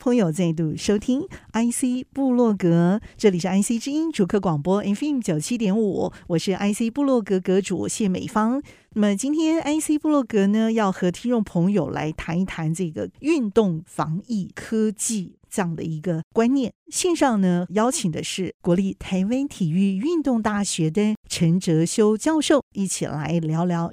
朋友再度收听 IC 部落格，这里是 IC 之音主客广播 FM 九七点五，我是 IC 部落格阁主谢美芳。那么今天 IC 部落格呢，要和听众朋友来谈一谈这个运动防疫科技这样的一个观念。线上呢，邀请的是国立台湾体育运动大学的陈哲修教授，一起来聊聊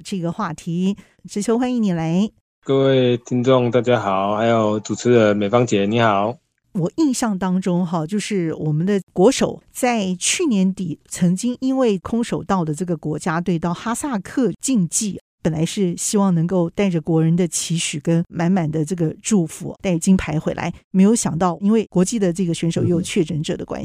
这个话题。哲修，欢迎你来。各位听众，大家好，还有主持人美芳姐，你好。我印象当中，哈，就是我们的国手在去年底曾经因为空手道的这个国家队到哈萨克竞技。本来是希望能够带着国人的期许跟满满的这个祝福带金牌回来，没有想到因为国际的这个选手又有确诊者的关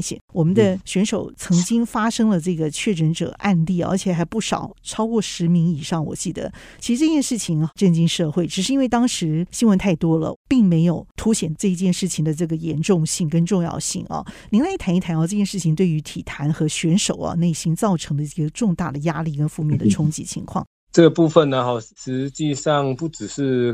系，我们的选手曾经发生了这个确诊者案例，而且还不少，超过十名以上。我记得，其实这件事情震惊社会，只是因为当时新闻太多了，并没有凸显这一件事情的这个严重性跟重要性啊。您来谈一谈啊，这件事情对于体坛和选手啊内心造成的一个重大的压力跟负面的冲击情况。这个部分呢，哈，实际上不只是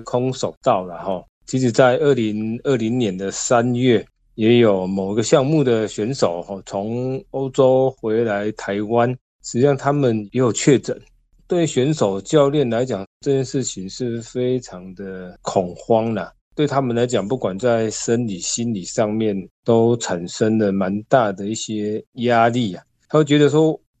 空手道了，哈。其实，在二零二零年的三月，也有某个项目的选手，哈，从欧洲回来台湾，实际上他们也有确诊。对选手、教练来讲，这件事情是非常的恐慌了。对他们来讲，不管在生理、心理上面，都产生了蛮大的一些压力啊。他会觉得说，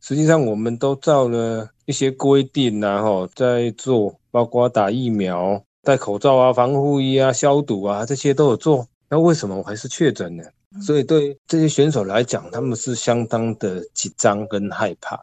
实际上我们都照了。一些规定啊，哈，在做，包括打疫苗、戴口罩啊、防护衣啊、消毒啊，这些都有做。那为什么我还是确诊呢？所以对这些选手来讲，他们是相当的紧张跟害怕。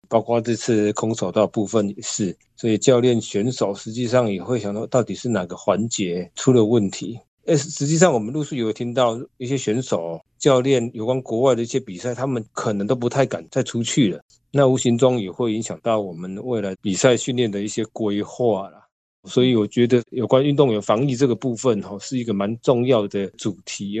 包括这次空手道部分也是，所以教练选手实际上也会想到，到底是哪个环节出了问题？诶，实际上我们陆续有听到一些选手、教练有关国外的一些比赛，他们可能都不太敢再出去了。那无形中也会影响到我们未来比赛训练的一些规划啦，所以我觉得有关运动员防疫这个部分哈，是一个蛮重要的主题，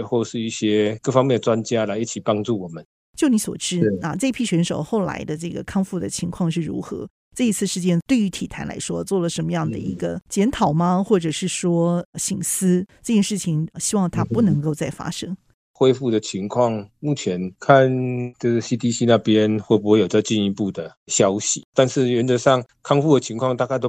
或是一些各方面的专家来一起帮助我们。就你所知啊，这批选手后来的这个康复的情况是如何？这一次事件对于体坛来说做了什么样的一个检讨吗？或者是说醒思这件事情，希望它不能够再发生？恢复的情况，目前看就是 CDC 那边会不会有再进一步的消息？但是原则上康复的情况大概都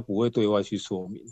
不会对外去说明。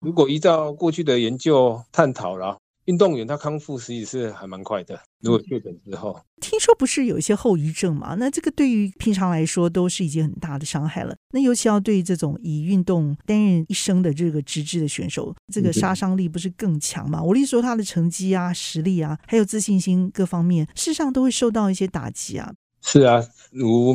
如果依照过去的研究探讨了。运动员他康复实际是还蛮快的，如果确诊之后，听说不是有一些后遗症嘛？那这个对于平常来说都是一件很大的伤害了。那尤其要对这种以运动担任一生的这个职志的选手，这个杀伤力不是更强吗？我例如说他的成绩啊、实力啊，还有自信心各方面，事实上都会受到一些打击啊。是啊，如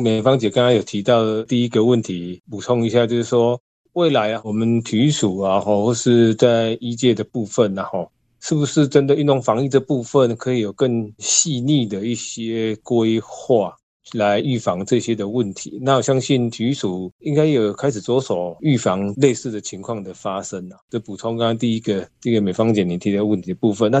美芳姐刚刚有提到的第一个问题，补充一下，就是说未来啊，我们体育署啊，或是在医界的部分啊，哈。是不是针对运动防疫这部分可以有更细腻的一些规划来预防这些的问题？那我相信体育署应该有开始着手预防类似的情况的发生了。就补充刚刚第一个这个美芳姐你提的问题的部分。那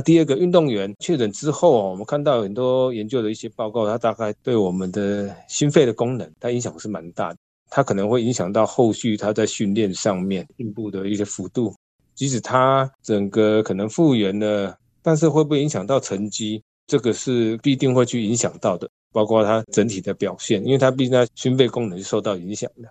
第二个运动员确诊之后啊，我们看到很多研究的一些报告，它大概对我们的心肺的功能，它影响是蛮大的。它可能会影响到后续它在训练上面进步的一些幅度。即使他整个可能复原了，但是会不会影响到成绩？这个是必定会去影响到的，包括他整体的表现，因为他毕竟他心肺功能是受到影响的。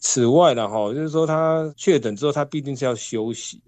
此外呢，哈，就是说他确诊之后，他必定是要休息，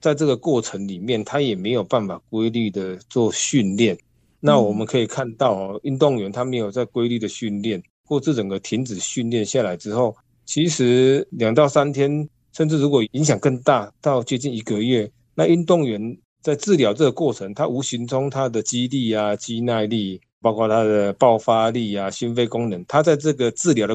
在这个过程里面，他也没有办法规律的做训练。那我们可以看到，运动员他没有在规律的训练，或是整个停止训练下来之后，其实两到三天。甚至如果影响更大，到接近一个月，那运动员在治疗这个过程，他无形中他的肌力啊、肌耐力，包括他的爆发力啊、心肺功能，他在这个治疗的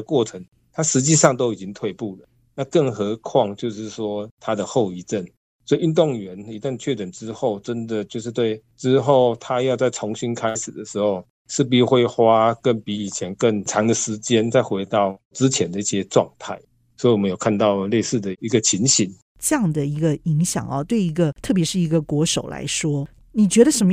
过程，他实际上都已经退步了。那更何况就是说他的后遗症。所以运动员一旦确诊之后，真的就是对之后他要再重新开始的时候，势必会花更比以前更长的时间，再回到之前的一些状态。所以我们有看到类似的一个情形。这样的一个影响啊，对一个特别是一个国手来说，你觉得什么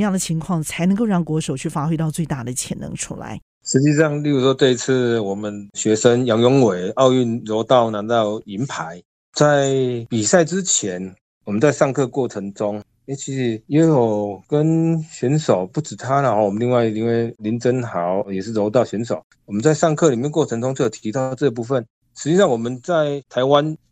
样的情况才能够让国手去发挥到最大的潜能出来？实际上，例如说这一次我们学生杨永伟奥运柔道拿到银牌，在比赛之前，我们在上课过程中，诶，其实也有跟选手不止他，然后我们另外因为林真豪也是柔道选手，我们在上课里面过程中就有提到这部分。实际上我们在台湾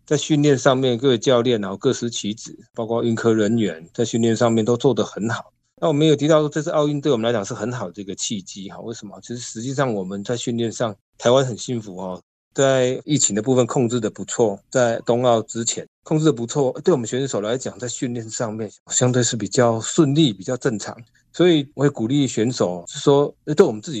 在训练上面，各位教练然后各司其职，包括运科人员在训练上面都做得很好。那我们有提到说，这次奥运对我们来讲是很好的一个契机哈。为什么？其实实际上我们在训练上，台湾很幸福哈，在疫情的部分控制的不错，在冬奥之前控制的不错，对我们选手来讲，在训练上面相对是比较顺利、比较正常。所以我会鼓励选手，是说对我们自己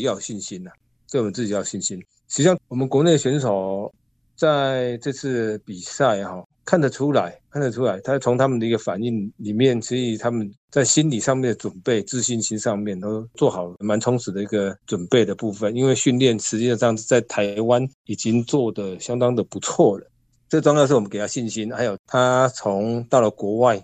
要有信心呐，对我们自己要有信心。实际上，我们国内选手在这次比赛哈。看得出来，看得出来，他从他们的一个反应里面，其实他们在心理上面的准备、自信心上面都做好了蛮充实的一个准备的部分。因为训练实际上在台湾已经做得相当的不错了。最重要是我们给他信心，还有他从到了国外，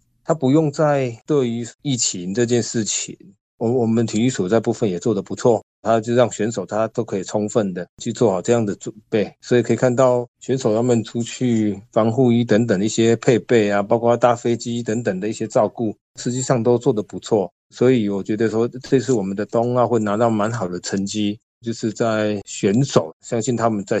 他不用再对于疫情这件事情，我我们体育所在部分也做得不错。他就让选手他都可以充分的去做好这样的准备，所以可以看到选手他们出去防护衣等等一些配备啊，包括搭飞机等等的一些照顾，实际上都做得不错。所以我觉得说这次我们的冬奥会拿到蛮好的成绩，就是在选手相信他们在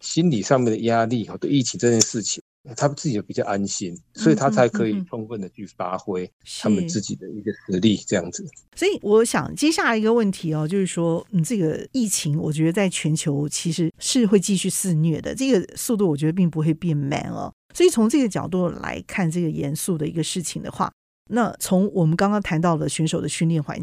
心理上面的压力和对疫情这件事情。他们自己也比较安心，所以他才可以充分的去发挥他们自己的一个实力，这样子。所以我想接下来一个问题哦，就是说，嗯，这个疫情，我觉得在全球其实是会继续肆虐的，这个速度我觉得并不会变慢哦。所以从这个角度来看这个严肃的一个事情的话。那从我们刚刚谈到的选手的训练环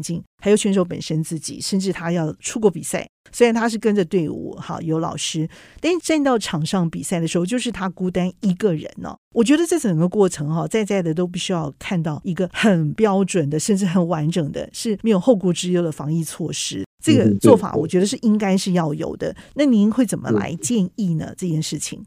境，还有选手本身自己，甚至他要出国比赛，虽然他是跟着队伍哈，有老师，但是站到场上比赛的时候，就是他孤单一个人呢。我觉得这整个过程哈，在在的都必须要看到一个很标准的，甚至很完整的，是没有后顾之忧的防疫措施。这个做法，我觉得是应该是要有的。那您会怎么来建议呢？这件事情？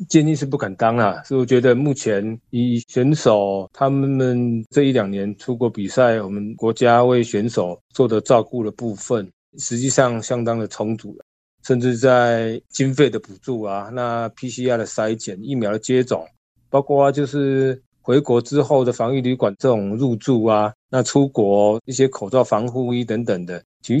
建议是不敢当啊，所以我觉得目前以选手他们这一两年出国比赛，我们国家为选手做的照顾的部分，实际上相当的充足了，甚至在经费的补助啊，那 PCR 的筛检、疫苗的接种，包括就是回国之后的防疫旅馆这种入住啊，那出国一些口罩、防护衣等等的，体育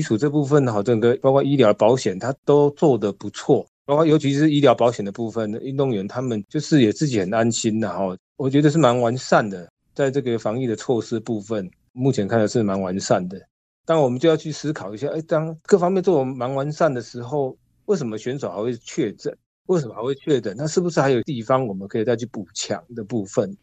署这部分好，整个包括医疗保险，它都做得不错。包括尤其是医疗保险的部分，运动员他们就是也自己很安心的哈，我觉得是蛮完善的，在这个防疫的措施部分，目前看来是蛮完善的。但我们就要去思考一下，哎，当各方面做蛮完善的时候，为什么选手还会确诊？为什么还会确诊？那是不是还有地方我们可以再去补强的部分？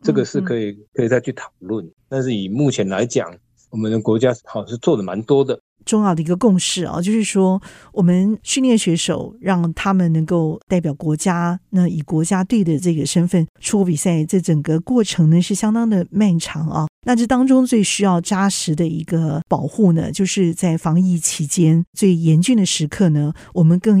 这个是可以可以再去讨论。但是以目前来讲，我们的国家好像是做的蛮多的。重要的一个共识啊，就是说，我们训练选手，让他们能够代表国家，那以国家队的这个身份出国比赛，这整个过程呢是相当的漫长啊。那这当中最需要扎实的一个保护呢，就是在防疫期间最严峻的时刻呢，我们更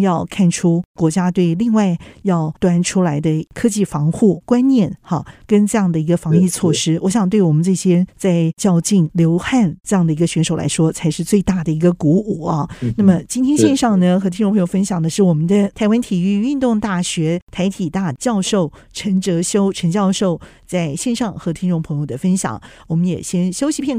要看出国家队另外要端出来的科技防护观念，哈，跟这样的一个防疫措施，我想对我们这些在较劲流汗这样的一个选手来说，才是最大的一个鼓舞啊。那么今天线上呢，和听众朋友分享的是我们的台湾体育运动大学台体大教授陈哲修陈教授在线上和听众朋友的分享。我们也先休息片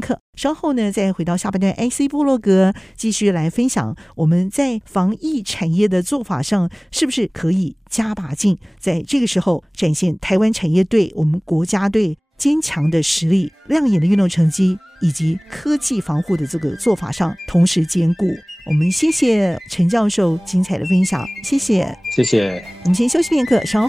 刻，稍后呢再回到下半段 IC 部落格，继续来分享我们在防疫产业的做法上是不是可以加把劲，在这个时候展现台湾产业对、我们国家队坚强的实力、亮眼的运动成绩以及科技防护的这个做法上同时兼顾。我们谢谢陈教授精彩的分享，谢谢，谢谢。我们先休息片刻，稍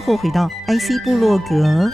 后回到 IC 部落格。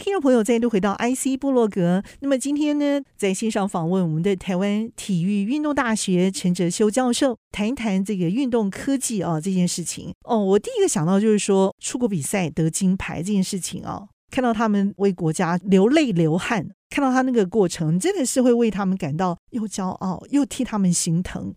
听众朋友，再度回到 IC 部落格。那么今天呢，在线上访问我们的台湾体育运动大学陈哲修教授，谈一谈这个运动科技啊这件事情。哦，我第一个想到就是说，出国比赛得金牌这件事情啊，看到他们为国家流泪流汗，看到他那个过程，真的是会为他们感到又骄傲又替他们心疼。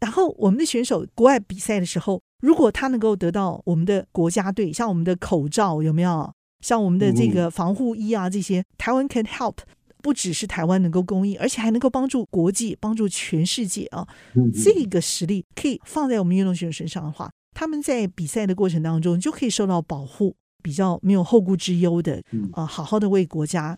然后我们的选手国外比赛的时候，如果他能够得到我们的国家队，像我们的口罩有没有？像我们的这个防护衣啊，这些台湾 can help，不只是台湾能够供应，而且还能够帮助国际，帮助全世界啊。这个实力可以放在我们运动选手身上的话，他们在比赛的过程当中就可以受到保护，比较没有后顾之忧的啊，好好的为国家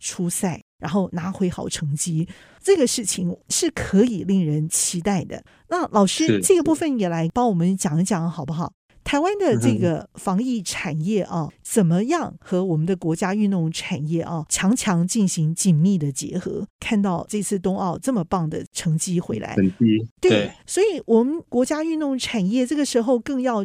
出赛。然后拿回好成绩，这个事情是可以令人期待的。那老师，这个部分也来帮我们讲一讲，好不好？台湾的这个防疫产业啊，怎么样和我们的国家运动产业啊强强进行紧密的结合？看到这次冬奥这么棒的成绩回来，成绩对，对，所以我们国家运动产业这个时候更要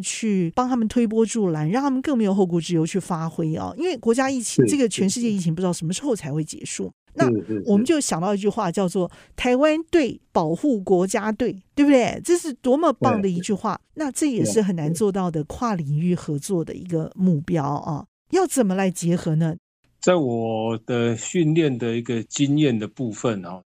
去帮他们推波助澜，让他们更没有后顾之忧去发挥啊。因为国家疫情，这个全世界疫情不知道什么时候才会结束。那我们就想到一句话，叫做“台湾队保护国家队”，对不对？这是多么棒的一句话！那这也是很难做到的跨领域合作的一个目标啊！要怎么来结合呢？在我的训练的一个经验的部分哦，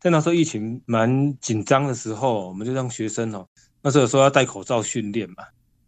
在那时候疫情蛮紧张的时候，我们就让学生哦，那时候说要戴口罩训练嘛。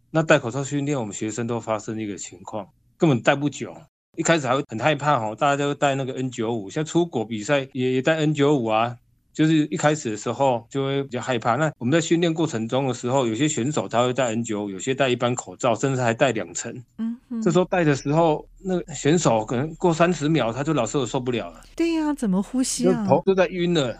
那戴口罩训练，我们学生都发生一个情况，根本戴不久。一开始还会很害怕哈，大家都戴那个 N95，像出国比赛也也戴 N 九五啊，就是一开始的时候就会比较害怕。那我们在训练过程中的时候，有些选手他会戴 N95，有些戴一般口罩，甚至还戴两层。嗯嗯。这时候戴的时候，那个选手可能过三十秒他就老是有受不了了。对呀、啊，怎么呼吸啊？头都在晕了，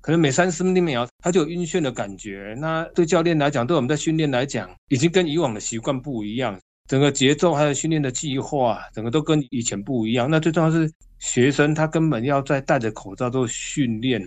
可能每三十秒他就有晕眩的感觉。那对教练来讲，对我们在训练来讲，已经跟以往的习惯不一样。整个节奏还有训练的计划，整个都跟以前不一样。那最重要是学生他根本要在戴着口罩做训练，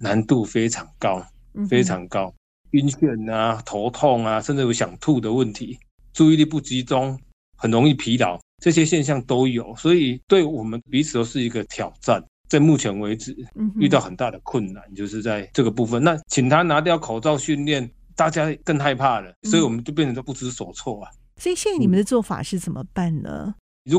难度非常高，非常高，晕眩啊、头痛啊，甚至有想吐的问题，注意力不集中，很容易疲劳，这些现象都有。所以对我们彼此都是一个挑战。在目前为止，遇到很大的困难，就是在这个部分。那请他拿掉口罩训练，大家更害怕了，所以我们就变成都不知所措啊。所以现在你们的做法是怎么办呢？如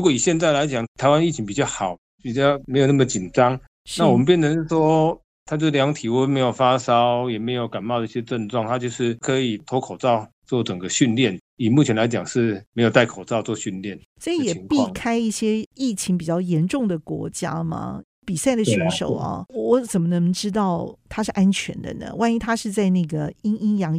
果以现在来讲，台湾疫情比较好，比较没有那么紧张，那我们变成是说，他就量体温，没有发烧，也没有感冒的一些症状，他就是可以脱口罩做整个训练。以目前来讲是没有戴口罩做训练，所以也避开一些疫情比较严重的国家吗？比赛的选手啊，我怎么能知道他是安全的呢？万一他是在那个阴阴阳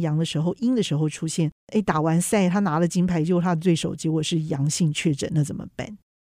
阳的时候，阴的时候出现，哎，打完赛他拿了金牌，结果他的对手结果是阳性确诊，那怎么办？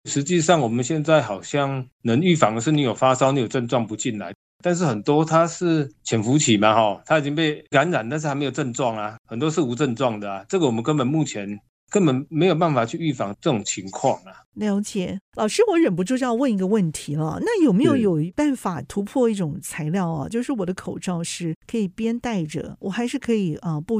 实际上，我们现在好像能预防的是你有发烧，你有症状不进来，但是很多他是潜伏期嘛，哈，他已经被感染，但是还没有症状啊，很多是无症状的啊，这个我们根本目前。根本没有办法去预防这种情况啊！了解，老师，我忍不住就要问一个问题了。那有没有有办法突破一种材料啊？就是我的口罩是可以边戴着，我还是可以啊、呃、不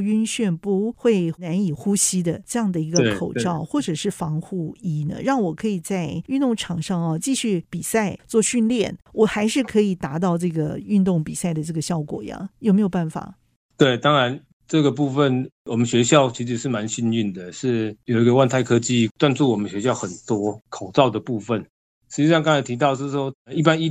晕眩、不会难以呼吸的这样的一个口罩，或者是防护衣呢？让我可以在运动场上啊继续比赛做训练，我还是可以达到这个运动比赛的这个效果呀？有没有办法？对，当然。这个部分，我们学校其实是蛮幸运的，是有一个万泰科技赞助我们学校很多口罩的部分。实际上刚才提到是说，一般医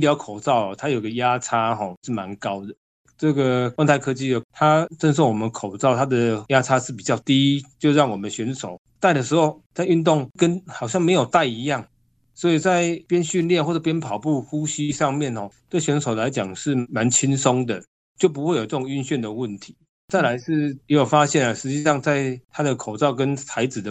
疗口罩它有个压差哈是蛮高的。这个万泰科技它赠送我们口罩，它的压差是比较低，就让我们选手戴的时候在运动跟好像没有戴一样。所以在边训练或者边跑步呼吸上面哦，对选手来讲是蛮轻松的，就不会有这种晕眩的问题。再来是也有发现啊，实际上在他的口罩跟材质的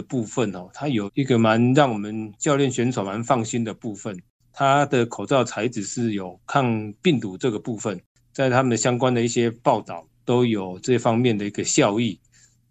部分哦，它有一个蛮让我们教练选手蛮放心的部分。它的口罩材质是有抗病毒这个部分，在他们的相关的一些报道都有这方面的一个效益，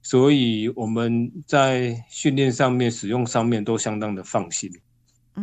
所以我们在训练上面使用上面都相当的放心。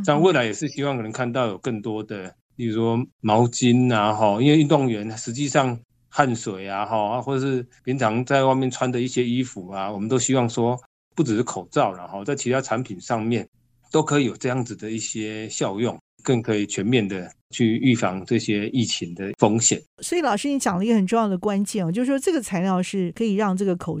但未来也是希望可能看到有更多的，例如说毛巾啊，哈，因为运动员实际上。汗水啊，哈，或者是平常在外面穿的一些衣服啊，我们都希望说，不只是口罩，然后在其他产品上面都可以有这样子的一些效用，更可以全面的去预防这些疫情的风险。所以老师，你讲了一个很重要的关键哦，就是说这个材料是可以让这个口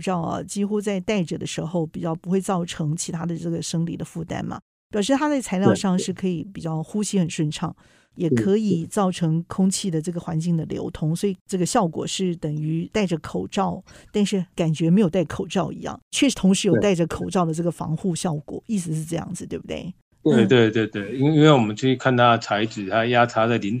罩啊，几乎在戴着的时候比较不会造成其他的这个生理的负担嘛，表示它在材料上是可以比较呼吸很顺畅。也可以造成空气的这个环境的流通，所以这个效果是等于戴着口罩，但是感觉没有戴口罩一样，确实同时有戴着口罩的这个防护效果，意思是这样子，对不对？对对对对，因为因为我们去看它的材质，它压差在零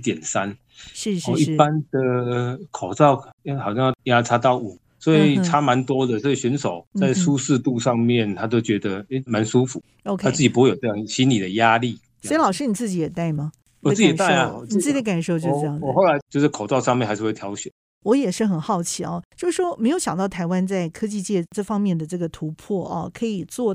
点三，是是是，一般的口罩因为好像压差到五，所以差蛮多的，所以选手在舒适度上面，他都觉得诶蛮舒服，OK，他自己不会有这样心理的压力。所以老师你自己也戴吗？我自己戴啊，你自己的感受就是这样。我后来就是口罩上面还是会挑选。我也是很好奇哦，就是说没有想到台湾在科技界这方面的这个突破哦，可以做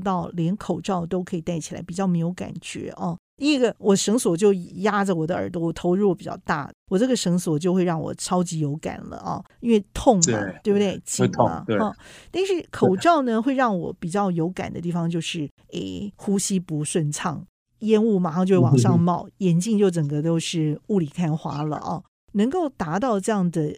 到连口罩都可以戴起来，比较没有感觉哦。第一个，我绳索就压着我的耳朵，我头如果比较大，我这个绳索就会让我超级有感了啊，因为痛嘛，对，对不对？紧嘛，哈。但是口罩呢，会让我比较有感的地方就是，诶，呼吸不顺畅。烟雾马上就会往上冒，眼镜就整个都是雾里看花了啊！能够达到这样的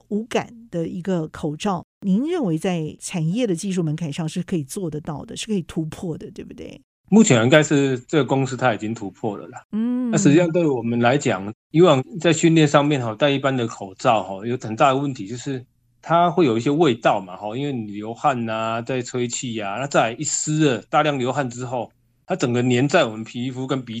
无感的一个口罩，您认为在产业的技术门槛上是可以做得到的，是可以突破的，对不对？目前应该是这个公司它已经突破了啦。嗯，那实际上对我们来讲，以往在训练上面哈，戴一般的口罩哈，有很大的问题就是它会有一些味道嘛哈，因为你流汗呐、啊，在吹气呀、啊，那再一湿了，大量流汗之后。它整个粘在我们皮肤跟鼻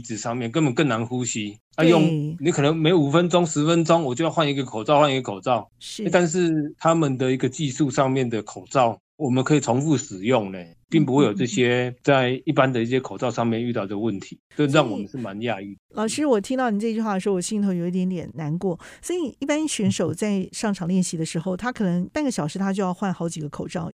子上面，根本更难呼吸。它用你可能每五分钟、十分钟，我就要换一个口罩，换一个口罩。是，但是他们的一个技术上面的口罩，我们可以重复使用呢，并不会有这些在一般的一些口罩上面遇到的问题，这让我们是蛮讶异。老师，我听到你这句话的时候，我心头有一点点难过。所以，一般选手在上场练习的时候，他可能半个小时他就要换好几个口罩。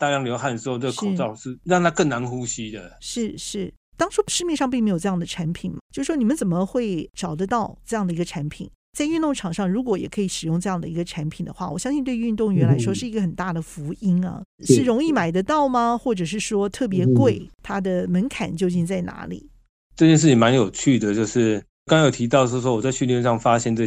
大量流汗的时候，这个口罩是让它更难呼吸的。是是，当初市面上并没有这样的产品嘛，就是说你们怎么会找得到这样的一个产品？在运动场上，如果也可以使用这样的一个产品的话，我相信对运动员来说是一个很大的福音啊！嗯、是容易买得到吗？或者是说特别贵？嗯、它的门槛究竟在哪里？这件事情蛮有趣的，就是刚刚有提到是说我在训练上发现这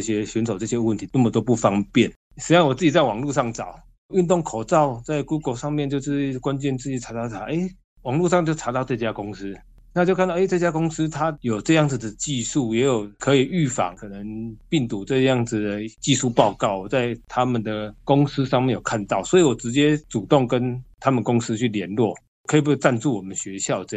些选手这些问题那么多不方便，实际上我自己在网络上找。运动口罩在 Google 上面就是关键字查查查，哎，网络上就查到这家公司，那就看到哎，这家公司它有这样子的技术，也有可以预防可能病毒这样子的技术报告，在他们的公司上面有看到，所以我直接主动跟他们公司去联络，可以不可以赞助我们学校这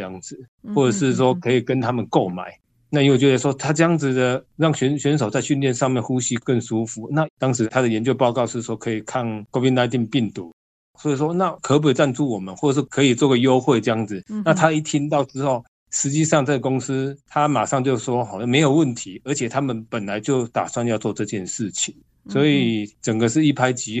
样子，或者是说可以跟他们购买。那因为我觉得说他这样子的让选选手在训练上面呼吸更舒服。那当时他的研究报告是说可以抗 COVID-19 病毒，所以说那可不可以赞助我们，或者是可以做个优惠这样子？那他一听到之后，实际上这个公司他马上就说好像没有问题，而且他们本来就打算要做这件事情。所以整个是一拍即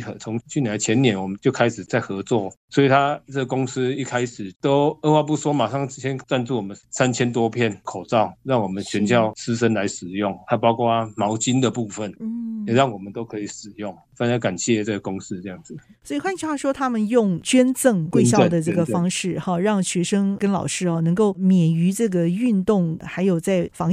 合，从去年前年我们就开始在合作，所以他这个公司一开始都二话不说，马上先赞助我们三千多片口罩，让我们全校师生来使用，还包括毛巾的部分，嗯，也让我们都可以使用，非常感谢这个公司这样子。所以换句话说，他们用捐赠贵校的这个方式，哈，让学生跟老师哦能够免于这个运动，还有在防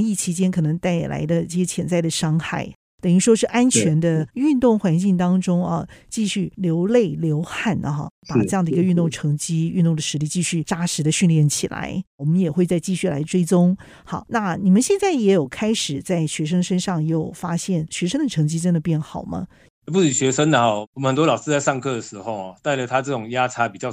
疫期间可能带来的这些潜在的伤害。等于说是安全的运动环境当中啊，继续流泪流汗啊，哈，把这样的一个运动成绩、运动的实力继续扎实的训练起来。我们也会再继续来追踪。好，那你们现在也有开始在学生身上也有发现学生的成绩真的变好吗？不止学生的哦，我们很多老师在上课的时候哦带了他这种压差比较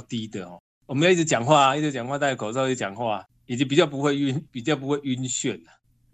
低的哦，我们要一直讲话，一直讲话，戴口罩一直讲话，已经比较不会晕，比较不会晕眩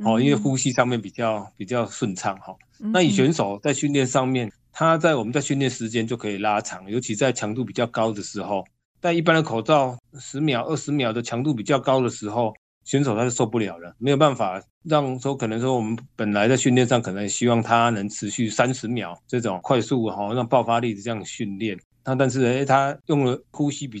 哦，因为呼吸上面比较比较顺畅哈。那以选手在训练上面，他在我们在训练时间就可以拉长，尤其在强度比较高的时候，戴一般的口罩十秒、二十秒的强度比较高的时候，选手他是受不了了，没有办法让说可能说我们本来在训练上可能希望他能持续三十秒这种快速哈让爆发力的这样训练，那但是诶他用了呼吸比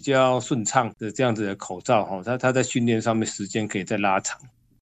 较顺畅的这样子的口罩哈，他他在训练上面时间可以再拉长。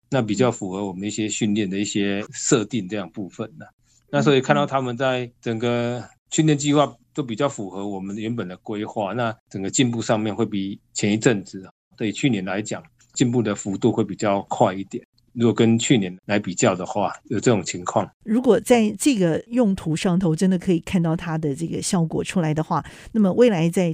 那比较符合我们一些训练的一些设定这样部分的，那所以看到他们在整个训练计划都比较符合我们原本的规划，那整个进步上面会比前一阵子对去年来讲进步的幅度会比较快一点。如果跟去年来比较的话，有这种情况。如果在这个用途上头真的可以看到它的这个效果出来的话，那么未来在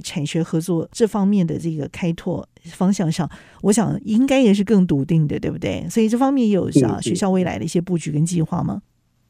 产学合作这方面的这个开拓方向上，我想应该也是更笃定的，对不对？所以这方面也有啊学校未来的一些布局跟计划吗？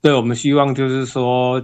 对，我们希望就是说，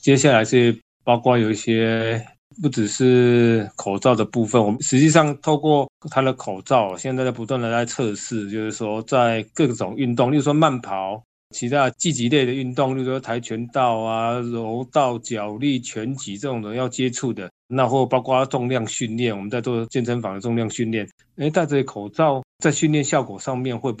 接下来是包括有一些不只是口罩的部分，我们实际上透过它的口罩，现在在不断的在测试，就是说在各种运动，例如说慢跑。其他积极类的运动，例如说跆拳道啊、柔道、角力、拳击这种的要接触的，那或包括重量训练，我们在做健身房的重量训练，哎，戴着口罩在训练效果上面会不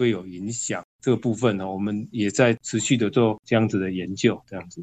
会有影响？这个部分呢，我们也在持续的做这样子的研究，这样子。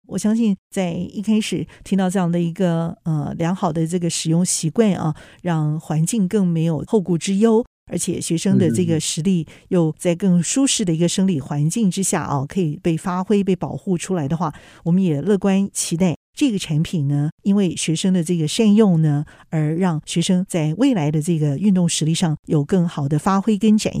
我相信在一开始听到这样的一个呃良好的这个使用习惯啊，让环境更没有后顾之忧。而且学生的这个实力又在更舒适的一个生理环境之下啊，可以被发挥、被保护出来的话，我们也乐观期待这个产品呢，因为学生的这个善用呢，而让学生在未来的这个运动实力上有更好的发挥跟展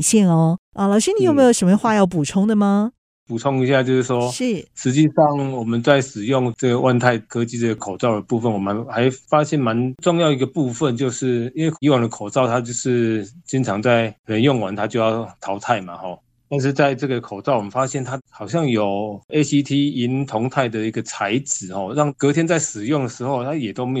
现哦。啊，老师，你有没有什么话要补充的吗？补充一下，就是说，是实际上我们在使用这个万泰科技这个口罩的部分，我们还发现蛮重要一个部分，就是因为以往的口罩它就是经常在人用完它就要淘汰嘛，哈。但是在这个口罩，我们发现它好像有 ACT 银铜钛的一个材质哦，让隔天在使用的时候，它也都没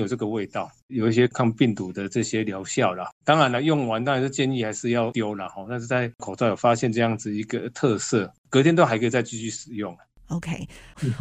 有这个味道，有一些抗病毒的这些疗效啦。当然了，用完当然是建议还是要丢了哈。但是在口罩有发现这样子一个特色，隔天都还可以再继续使用。OK，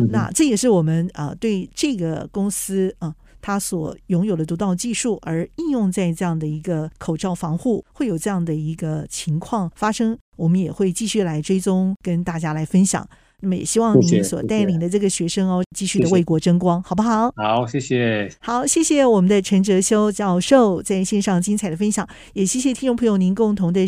那这也是我们啊、呃、对这个公司啊。它所拥有的独到技术，而应用在这样的一个口罩防护，会有这样的一个情况发生，我们也会继续来追踪，跟大家来分享。那么也希望您所带领的这个学生哦，继续的为国争光，好不好？好，谢谢。好，谢谢我们的陈哲修教授在线上精彩的分享，也谢谢听众朋友您共同的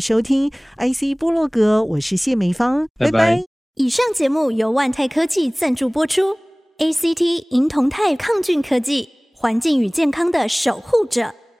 收听 IC 波洛格，我是谢美芳，拜拜。拜拜。以上节目由万泰科技赞助播出，ACT 银铜钛抗菌科技。环境与健康的守护者。